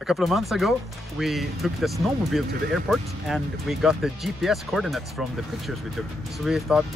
A couple of months ago, we took the snowmobile to the airport and we got the GPS coordinates from the pictures we took. So we thought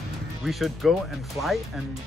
we should go and fly and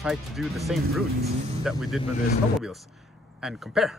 try to do the same routes that we did with the snowmobiles and compare.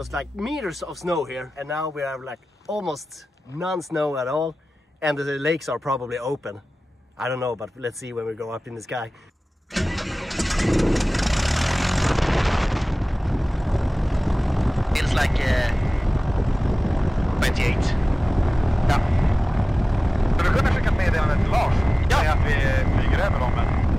Was like meters of snow here and now we have like almost none snow at all and the lakes are probably open. I don't know, but let's see when we go up in the sky. Feels like uh, 28.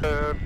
I'm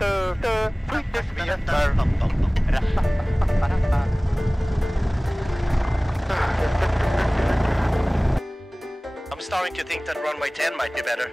starting to think that runway 10 might be better.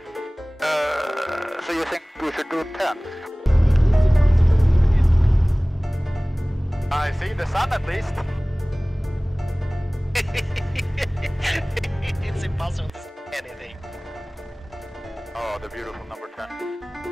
Uh, so you think we should do 10? I see the sun at least. it's impossible to see anything. Oh, the beautiful number 10.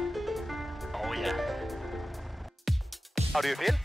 Oh yeah. How do you feel?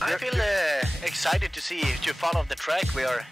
I feel uh, excited to see, to follow the track we are.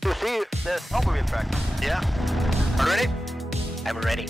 To see the snowmobile track? Yeah. Are you ready? I'm ready.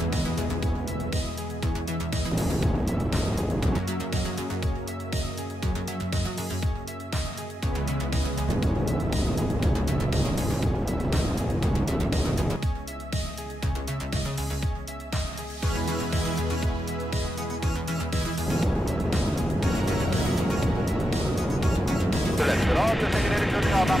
Av, du säger Erik Ulrika Adam,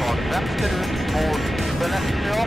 tar vänsterut mot Skellefteå.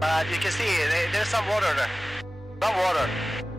But you can see there- there's some water there. Some water.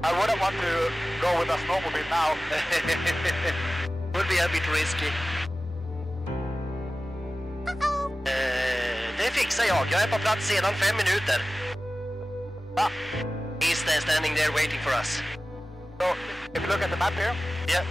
I wouldn't want to go with a snowmobile now. Would be a bit risky. Det fixar jag. Jag är på plats sedan fem minuter. Ah, He's there standing there waiting for us. so if you look at the map here, Yeah.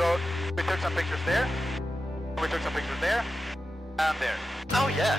so we took some pictures there, we took some pictures there, and there. Oh yeah.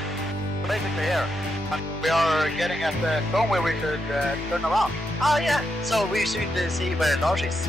Basically here. And we are getting at the stone where we should uh, turn around. Oh yeah. So we should uh, see where Lars is.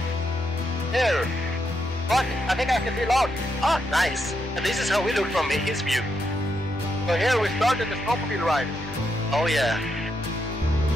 Here. But I think I can see Lars. Oh, nice. And this is how we look from his view. So here we started the snowmobile ride. Oh yeah.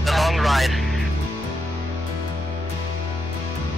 The long ride.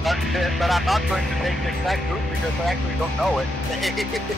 But, but I'm not going to take the exact route because I actually don't know it.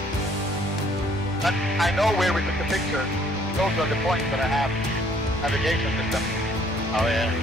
But I know where we took the picture. Those are the points that I have navigation system. oh yeah.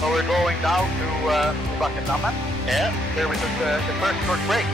So we're going down to uh, Backendammen, Yeah. where we took the, the first short break.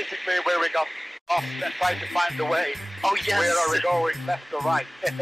Basically where we got off and tried to find the way. Oh yes. Where are we going, left or right?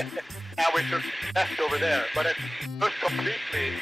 now we took left over there, but it looks completely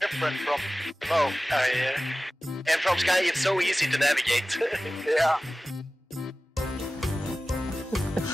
different from below. Oh yeah. And from sky it's so easy to navigate. Yeah.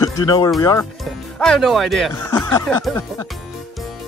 Do you know where we are? I have no idea.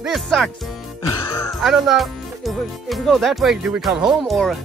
this sucks. I don't know. If we, if we go that way, do we come home or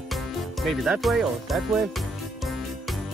maybe that way or that way?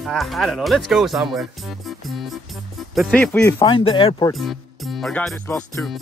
Ah, I don't know. Let's go somewhere. Let's see if we find the airport. Our guide is lost too.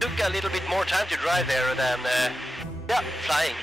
Look a little bit more time to drive there than uh, yeah, flying.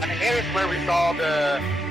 And here is where we saw the the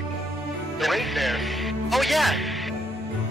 reindeer. Oh yeah!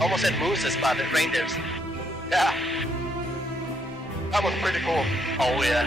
Almost said mooses, but the reindeers. Yeah. That was pretty cool. Oh yeah.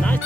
Nice.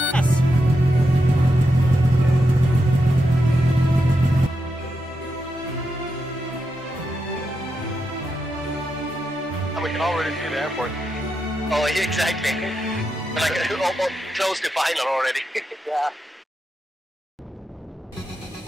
And we can already see the airport. Oh, yeah, exactly. We're like almost close to final already. Yeah.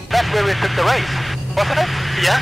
That's where we took the race, wasn't yeah.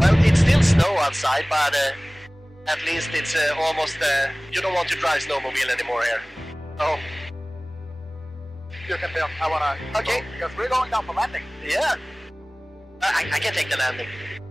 Well, it's still snow outside, but uh, at least it's uh, almost. Uh, you don't want to drive snowmobile anymore here. Oh. You can tell. I wanna. Okay. go, Because we're going down for landing. Yeah. I, I can take the landing.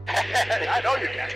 I know you can.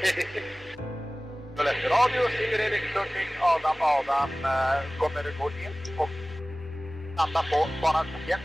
Skellefteå Radio, Sigurd Erik Ludvig, Adam Adam eh, kommer gå in och landa på banan igen.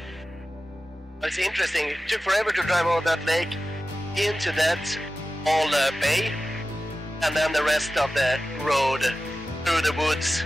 It's interesting. It took forever to drive over that lake into that all uh, bay, and then the rest of the road through the woods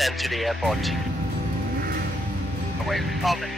and to the airport. Away from the.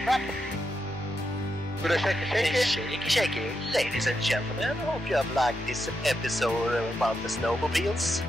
Good shaky shaky. Shaky, shaky, ladies and gentlemen. Hope you have liked this episode about the snowmobiles.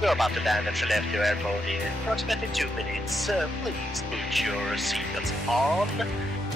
We're about to land at Skellefteå Airport in approximately two minutes. Uh, please put your seatbelts on.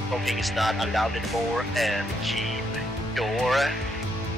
Smoking is not allowed anymore, and keep your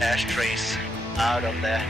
ashtrays out of the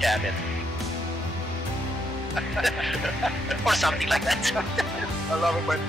cabin. or something like that. I love it when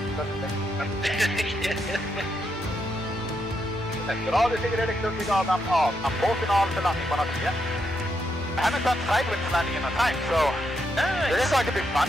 Skellefteå Radio, Sigurd Erik Ludvig, Adam Adam på final för landning på natten igen. I haven't done sideways landing in a time, so this is going to be fun.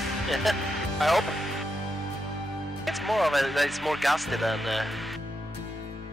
I hope. It's more of a, it's more gusty than. Uh,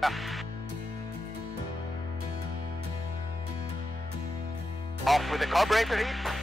Yeah. Off with the carburetor heat.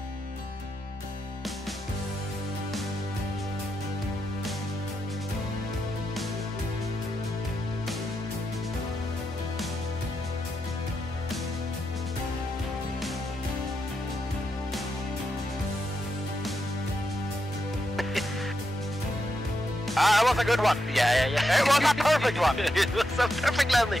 Ah, that was a good one. yeah, yeah, yeah. It was a perfect one. it was a perfect landing.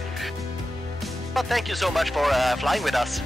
But thank you so much for uh, flying with us.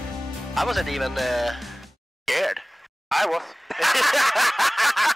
I wasn't even uh, scared. I was.